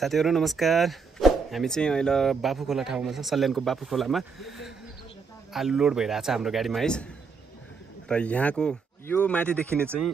साथीहरू नमस्कार। हामी चाहिँ अहिले बाफु खोला ठाउँमा छ सल्यानको बाफु खोलामा। आलु लोड भइरहेको छ हाम्रो गाडीमा है। र यहाँको यो माथि देखिने चाहिँ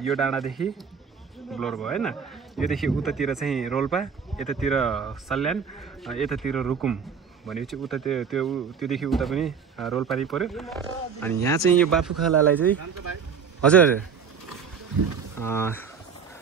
यो डाँडादेखि ब्लोर भयो होइन। योदेखि उतातिर चाहिँ रोल्पा यतातिर सल्यान यतातिर रुकुम भनेपछि उता त्यो त्यो त्योदेखि उता पनि रोल्पा नै पऱ्यो अनि यहाँ चाहिँ यो बाफु खोलालाई चाहिँ हजुर।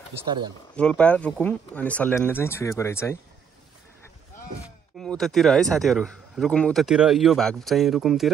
बिस्तारै जानु। रोल्पा रुकुम अनि सल्यानले चाहिँ छुएको रहेछ है। रुकुम उतातिर है साथीहरू। रुकुम उतातिर यो भाग चाहिँ रुकुमतिर।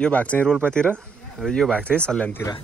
यो भाग चाहिँ रोल्पातिर र यो भाग चाहिँ सल्यानतिर।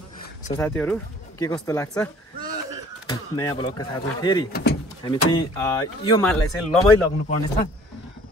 सो साथीहरू के कस्तो लाग्छ? नयाँ ब्लगका साथमा फेरि हामी चाहिँ यो माललाई चाहिँ लमै लग्नु पर्नेछ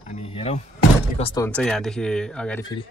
अनि हेरौँ के कस्तो हुन्छ यहाँदेखि अगाडि फेरि।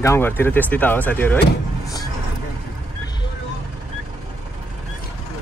गाउँघरतिर त्यस्तै त हो साथीहरू है।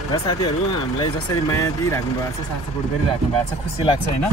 र साथीहरू हामीलाई जसरी माया दिइराख्नु भएको छ साथ सपोर्ट गरिराख्नु भएको छ खुसी लाग्छ होइन?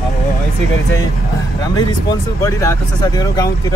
अब यसै गरी चाहिँ राम्रै रिस्पोन्स बढिरहेको छ साथीहरू गाउँतिर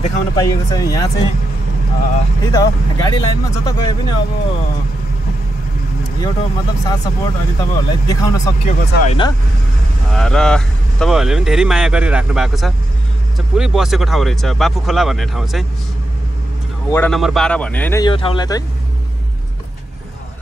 देखाउन पाइएको छ यहाँ चाहिँ त्यही त गाडी लाइनमा जता गए पनि अब एउटा मतलब साथ सपोर्ट अनि तपाईँहरूलाई देखाउन सकिएको छ होइन? र तपाईँहरूले पनि धेरै माया गरिराख्नु भएको छ। पुरै बसेको ठाउँ रहेछ बाफु खोला भन्ने ठाउँ चाहिँ। वडा नम्बर बाह्र भन्ने होइन यो ठाउँलाई चाहिँ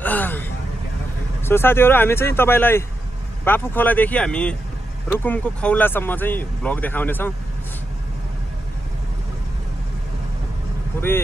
सो साथीहरू हामी चाहिँ तपाईँलाई बाफु खोलादेखि हामी रुकुमको खौलासम्म चाहिँ भ्लग देखाउनेछौँ। पुरै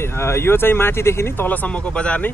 यो चाहिँ माथिदेखि नै तलसम्मको बजार नै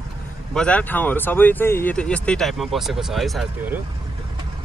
बजार ठाउँहरू सबै चाहिँ यस्तै टाइपमा बसेको छ है साथीहरू।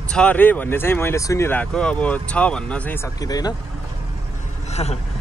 छ रे भन्ने चाहिँ मैले सुनिरहेको अब छ भन्न चाहिँ सकिँदैन।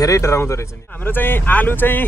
धेरै डराउँदो रहेछ नि। हाम्रो चाहिँ आलु चाहिँ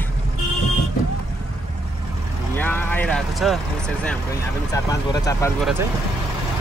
यहाँ आइरहेको छ। यसरी चाहिँ हाम्रो यहाँ पनि चार पाँच बोरा चार पाँच बोरा चाहिँ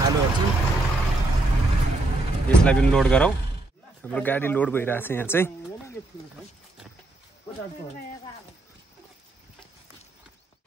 आलुहरू चाहिँ यसलाई पनि लोड गरौँ। हाम्रो गाडी लोड भइरहेको छ यहाँ चाहिँ।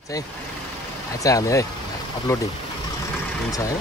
चाहिँ आज हामी है अपलोडिङ। हुन्छ है।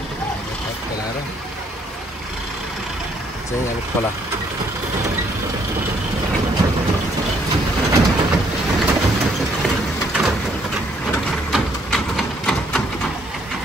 खेलाएर चाहिँ अब खोला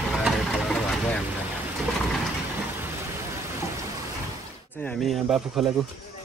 खोलाएर खोलाएर भन्छ हामीलाई चाहिँ बाफु खोलाको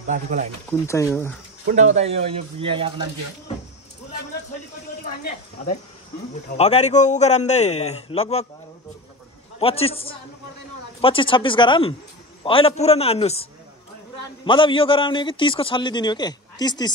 बाटोको लागि कुन चाहिँ हो? कुन ठाउँ त यो यहाँको नाम के हो? अगाडिको उ ग्राम दाइ लगभग पच्चिस पच्चिस छब्बिस ग्राम? अहिले पुरानो हान्नुहोस् मतलब यो गराउने कि तिसको छल्ली दिने हो कि? तिस तिस।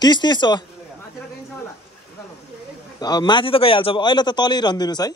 तिस तिस हो। माथि त गइहाल्छ। अब अहिले त तलै रहनिदिनुहोस् है।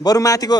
बरु माथिको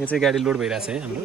यो चाहिँ गाडी लोड भइरहेछ है हाम्रो।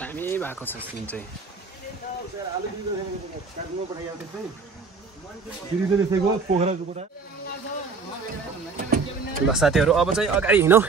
दामी भएको छ सिन चाहिँ। ल साथीहरू अब चाहिँ अगाडि हिँडौँ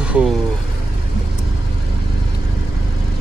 ओहो।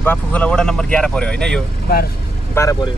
बाफु खोला वडा नम्बर एघार पऱ्यो होइन यो? बाह्र पऱ्यो।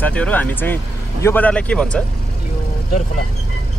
साथीहरू हामी चाहिँ यो बजारलाई के भन्छ? यो दरखोला।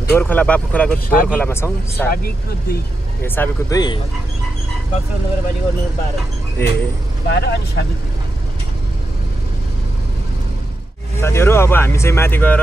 दोहोर खोला बाफु खोलाको दोहोर खोलामा छौँ। सा साबिकको दुई। ए साबीको दुई? कक्सर नगरपालिका नम्बर बाह्र। ए। बाह्र अनि साबिक साथीहरू अब हामी चाहिँ माथि गएर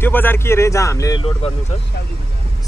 त्यो बजार के अरे जहाँ हामीले लोड गर्नु छ?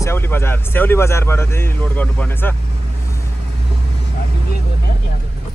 स्याउली बजार। स्याउली बजारबाट चाहिँ लोड गर्नुपर्नेछ साबिकले गर्ने यहाँ गर्ने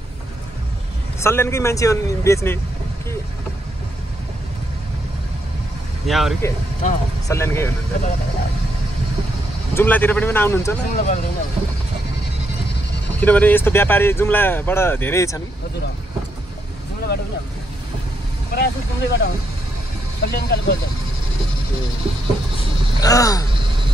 सल्यानकै मान्छे बेच्ने। कि? यहाँहरू के? सल्यानकै हुनुहुन्छ। जुम्लातिर पनि आउनुहुन्छ। किनभने यस्तो व्यापारी जुम्लाबाट धेरै छन्।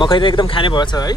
मकै त एकदम खाने भएछ है।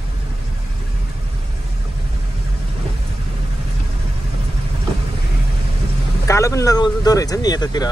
कालो पनि लगाउँदो रहेछ नि यतातिर।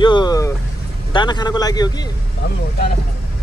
यो दाना खानको लागि हो कि?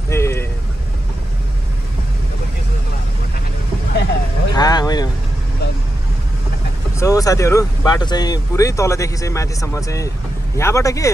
ए। हा होइन। सो साथीहरू बाटो चाहिँ पुरै तलदेखि चाहिँ माथिसम्म चाहिँ यहाँबाट के?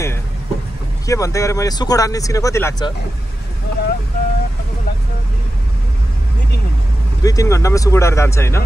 के भन्दै गरेँ मैले? सुखोडा निस्किन कति लाग्छ? दुई तिन घन्टामा सुखोडार जान्छ होइन?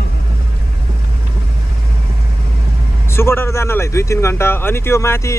सुखोडार जानलाई दुई तिन घन्टा। अनि त्यो माथि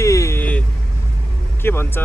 के भन्छ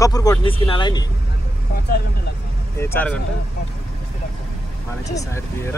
कपुरकोट निस्किनलाई नि? ए चार घन्टा। चाहिँ साइड दिएर।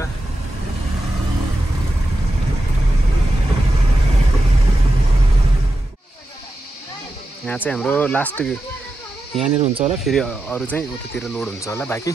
यहाँ चाहिँ हाम्रो लास्ट यहाँनिर हुन्छ होला फेरि अरू चाहिँ उतातिर लोड हुन्छ होला बाँकी।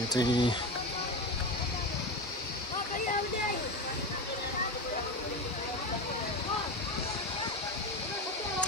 यो चाहिँ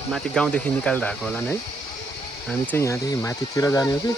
माथि गाउँदेखि निकालिरहेको होला नि है। हामी चाहिँ यहाँदेखि माथितिर जाने हो कि?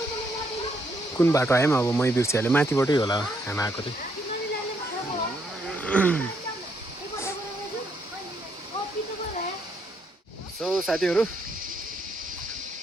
कुन बाटो आयौँ अब मै बिर्सिहालेँ। माथिबाटै होला हामी आएको चाहिँ। सो साथीहरू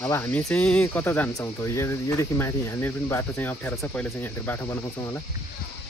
अब हामी चाहिँ कता जान्छौँ त यो योदेखि माथि यहाँनिर पनि बाटो चाहिँ अप्ठ्यारो छ। पहिला चाहिँ यहाँतिर बाटो बनाउँछौँ होला।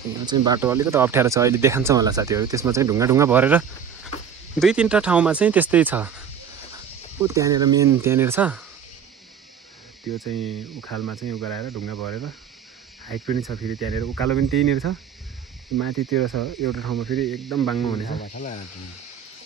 यहाँ चाहिँ बाटो अलिकति अप्ठ्यारो छ। अहिले देखान्छौँ होला साथीहरू। त्यसमा चाहिँ ढुङ्गा ढुङ्गा भरेर दुई तिनवटा ठाउँमा चाहिँ त्यस्तै छ। ऊ त्यहाँनिर मेन त्यहाँनिर छ। त्यो चाहिँ उखालमा चाहिँ उ गराएर ढुङ्गा भरेर हाइट पनि छ फेरि त्यहाँनिर। उकालो पनि त्यहीँनिर छ। माथितिर छ एउटा ठाउँमा फेरि एकदम बाङ्गो हुनेछ।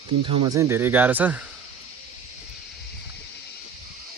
तिन ठाउँमा चाहिँ धेरै गाह्रो छ।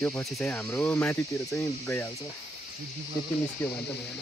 त्यो पछि चाहिँ हाम्रो माथितिर चाहिँ गइहाल्छ। त्यति निस्क्यो भने त भएन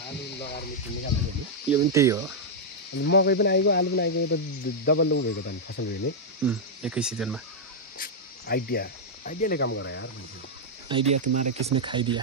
यो पनि त्यही हो। अनि मकै पनि आइगयो आलु पनि आइगयो त डबल लोड भएको त फसल भेले उम्, एकै सिजनमा। आइडिया। आइडियाले काम गर यार आइडिया तुम्हारा किसने खाइदिया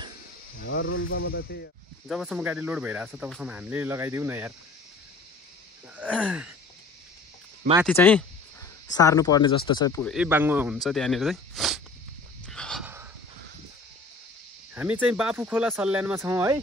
हर रोल्पामा त त्यही जबसम्म गाडी लोड भइरहेको छ तबसम्म हामीले लगाइदिउँ न यार। माथि चाहिँ सार्नु पर्ने जस्तो छ पुरै बाङ्गो हुन्छ त्यहाँनिर चाहिँ। हामी चाहिँ बाफु खोला सल्यानमा छौँ है।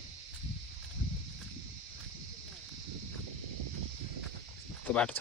त्यो बाटो छ।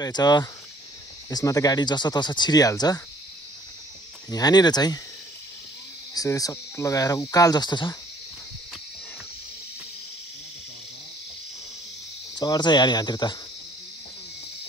रहेछ यसमा त गाडी जसो तसो छिरिहाल्छ। यहाँनिर चाहिँ यसरी सट लगाएर उकाल जस्तो छ। चढ्छ यार यहाँतिर त।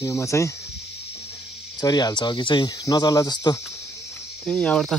योमा चाहिँ चढिहाल्छ अघि चाहिँ नचल्ला जस्तो। त्यही यहाँबाट त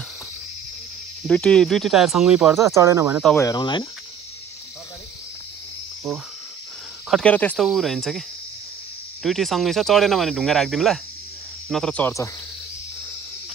दुइटी दुइटी टायर सँगै पर्छ चढेन भने तब हेरौँला होइन। हो। खट्केर त्यस्तो उ रहन्छ कि। दुइटी सँगै छ चढेन भने ढुङ्गा राखिदिउँ ल नत्र चढ्छ।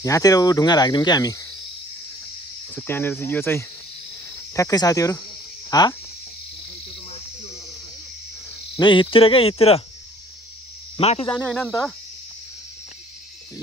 यहाँतिर ऊ ढुङ्गा राखिदिउँ कि हामी। So, त्यहाँनिर चाहिँ यो चाहिँ ठ्याक्कै साथीहरू। हा? नै हिततिर क्या हिततिर। माथि जाने होइन नि त।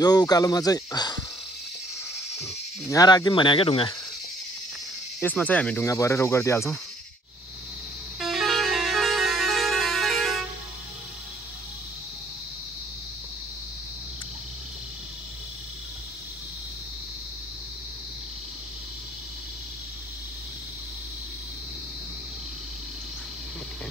यो उकालोमा चाहिँ यहाँ राखिदिउँ भने क्या ढुङ्गा। यसमा चाहिँ हामी ढुङ्गा भरेर गरिदिइहाल्छौँ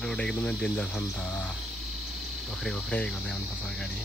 रोड एकदमै डेन्जर छ नि त ओख्रे ओख्रे गर्दै आउनुपर्छ गाडी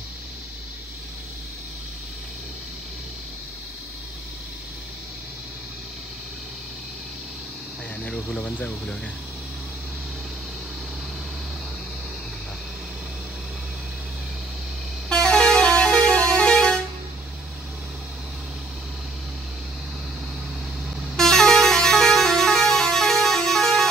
यहाँनिर उखुलो भन्छ उखुलो क्या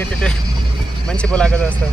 తిట్టితే మంచి పొలాగదు వస్తాం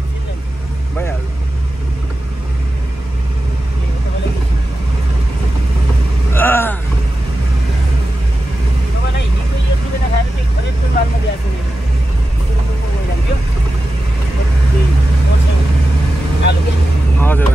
हजुर।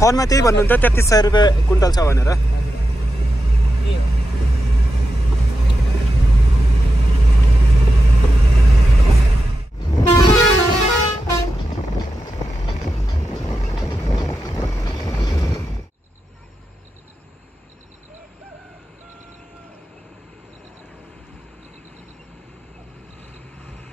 फोनमा त्यही भन्नुहुन्छ तेत्तिस सय रुपियाँ कुन्टल छ भनेर।